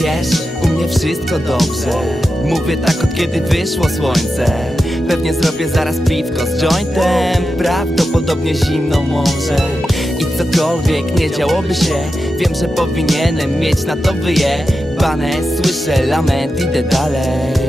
mnie wszystko dobrze. Mówię tak od kiedy wyszło słońce. Pewnie zrobię zaraz piwko z jointem. Prawdopodobnie zimną może. I cokolwiek nie działoby się Wiem, że powinienem mieć na to wyjebane. Słyszę lament, idę dalej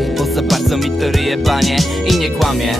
bardzo mi to ryje banie i nie kłamie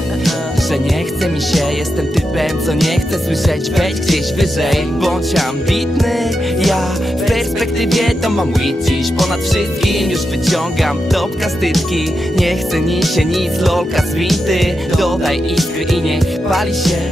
że nie chce mi się. Jestem typem, co nie chce słyszeć. Wejdź gdzieś wyżej, bądź ambitny. Ja w perspektywie to mam weed dziś Ponad wszystkim już wyciągam top kastytki Nie chcę ni się nic, lolka z winty. Dodaj iskry i niech pali się.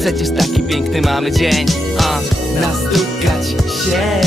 Przecież taki piękny mamy dzień a, Nastukać się.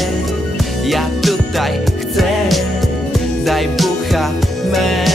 Ja tutaj chcę. Daj bucha me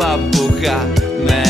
Łabucha me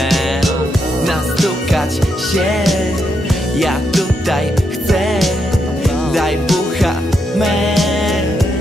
Nastukać się Ja tutaj chcę. Daj bucha me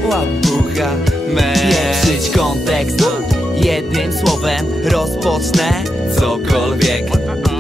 Łabucha me Pieprzyć kontekst Jednym słowem rozpocznę cokolwiek.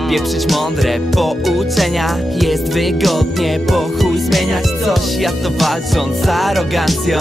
Pieprzyć mądre pouczenia Jest wygodnie po chuj zmieniać coś Ja to walcząc z arogancją.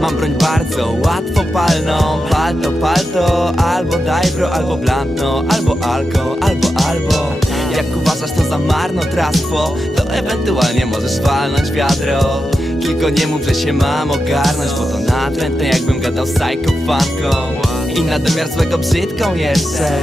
Mam broń bardzo łatwo palną. Palto, palto, albo daj bro, albo blantno Albo alko, albo, albo. Jak uważasz to za marnotrawstwo To ewentualnie możesz walnąć wiadro. Tylko nie mów, że się mam ogarnąć Bo to natrętne jakbym gadał psychofanką I na domiar złego brzydką jeszcze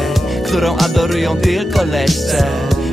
Którą adorują tylko leszcze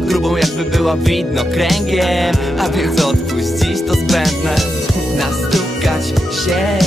Grubą jakby była widno kręgiem A więc odpuścić to zbędne Nastukać się.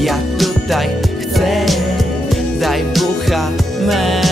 Ja tutaj chcę Daj bucha me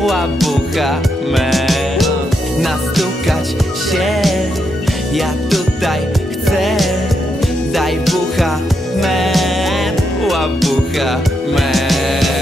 Łabucha me. Nastukać się. Ja tutaj chcę Daj bucha me Łabucha me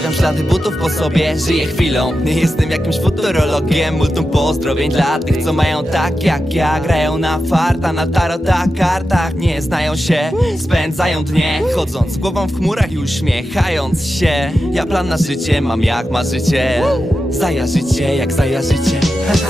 Zostawiam ślady butów po sobie, żyję chwilą. Nie jestem jakimś futurologiem Multum pozdrowień dla tych, co mają tak jak ja. Grają na farta, na tarota kartach Nie znają się, spędzają dnie Chodząc głową w chmurach i uśmiechając się. Ja plan na życie mam jak ma życie. Zajarzycie jak zajarzycie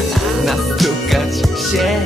Nastukać się.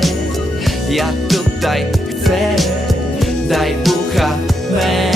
Ja tutaj chcę. Daj bucha me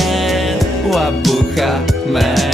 Łabucha me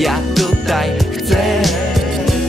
Ja tutaj chcę.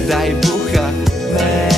Daj bucha me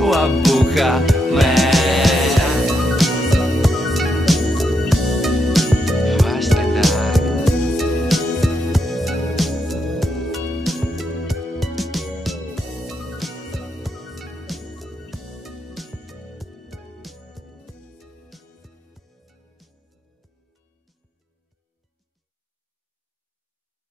Łabucha